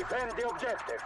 Defend the objective.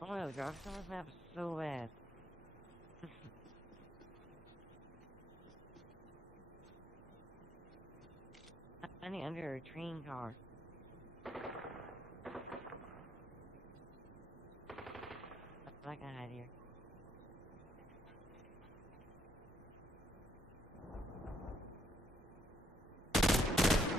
Oh my on this map is so bad. I need under a train car. I can hide here.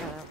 Got up.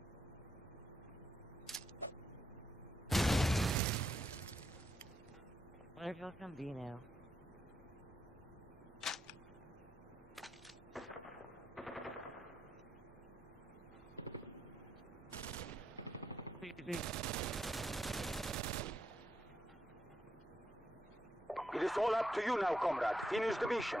It is all up to you now, comrade. Finish the mission.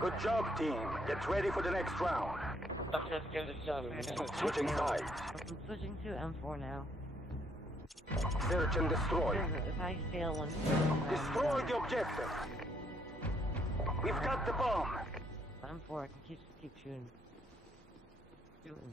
Good job, team. Get ready for the next round. Let's job. Switching sides. I'm switching to M4 now. Search and destroy. If I fail one, Destroy the objective. We've got the bomb. M4, I can keep keep shooting. Shooting.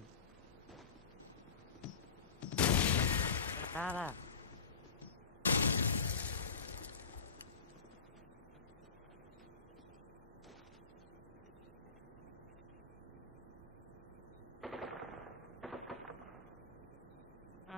Nada.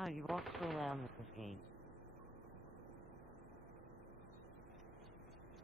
You walk so loud in this game.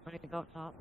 Ready to go up top?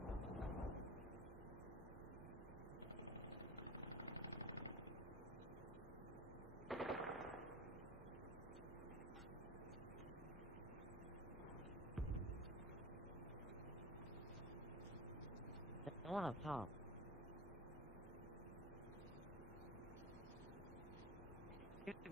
There's one up top.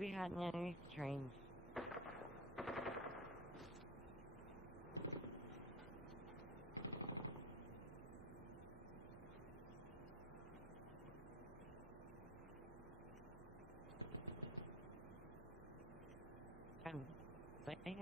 Hiding underneath the trains.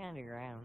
Underground.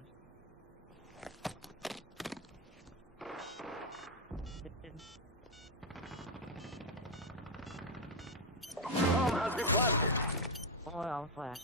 I'll flash.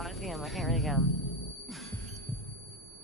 I see him, I can't really get him.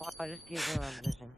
Well, I just gave him a position.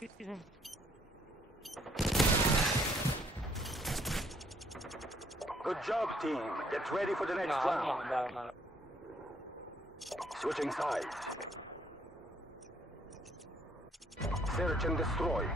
Excuse me. Good job, team. Get ready for the next No, round. no, no. Switching sides. Search and destroy.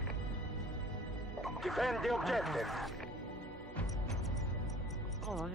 Defend the objective. Oh, I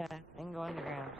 Yeah, can go underground.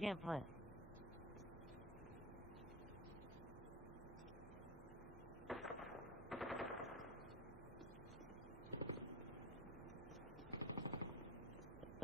Can't plant.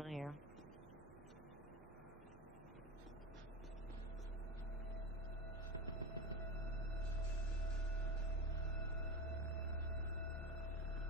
Here.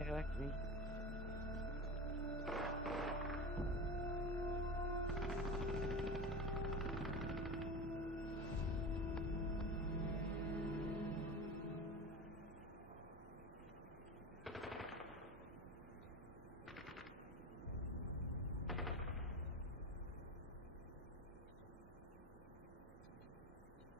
I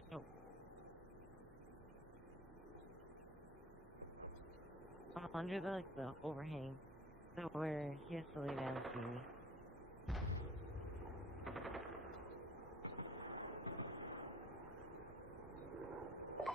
to. I'm under the like the overhang, so where he has to lay down and see me.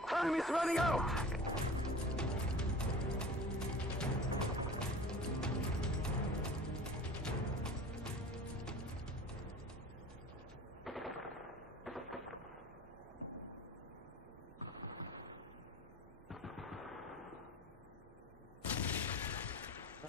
Time is running out!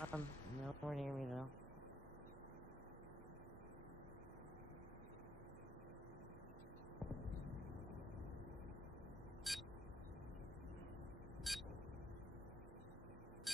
Um, nowhere near me though.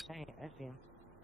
Hey, I see him.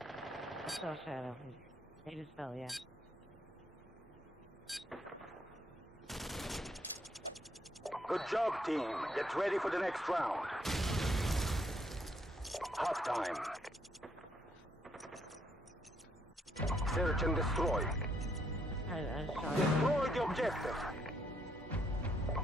I saw shadow. He, he just fell, yeah. Good job, team. Get ready for the next round. Half time. Search and destroy. I, I just saw him. Destroy the objective.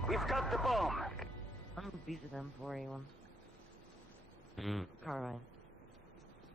We've got the bomb. I'm gonna beat them for anyone. Hmm. Carbine.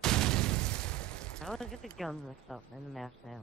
I wanna get the guns mixed up and the maps now.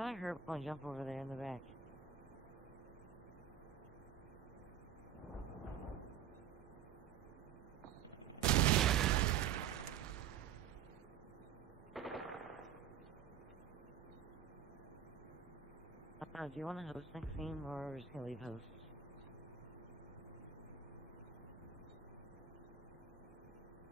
I heard one jump over there in the back. Uh, do you want to host next game, or we're just gonna leave hosts?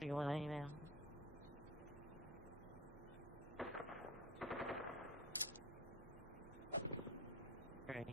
Do you want an email? Great.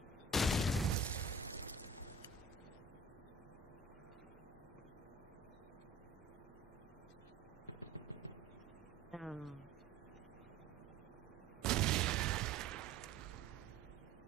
Um.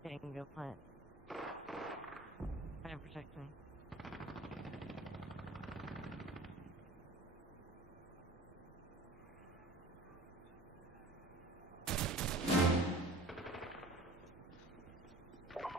Yeah, can go plant. Try protect me.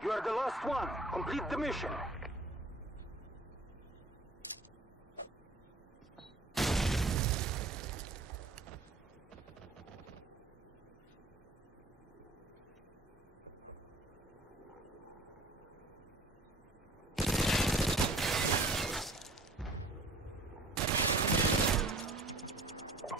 You are the last one. Complete the mission.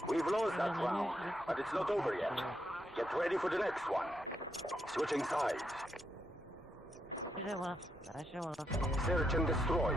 We've lost that round, but it's not over yet. Get ready for the next one. Switching sides. I should have went up. I should have went upstairs. Search and destroy.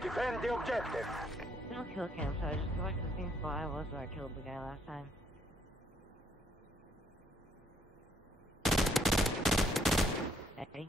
Defend the objective. No kill cam, so I just go back to the same spot I was where I killed the guy last time. Hey.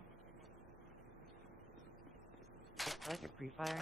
I like your pre-fire.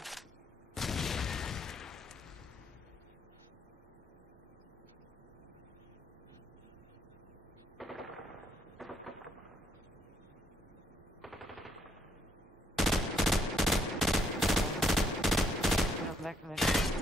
Come back to mission.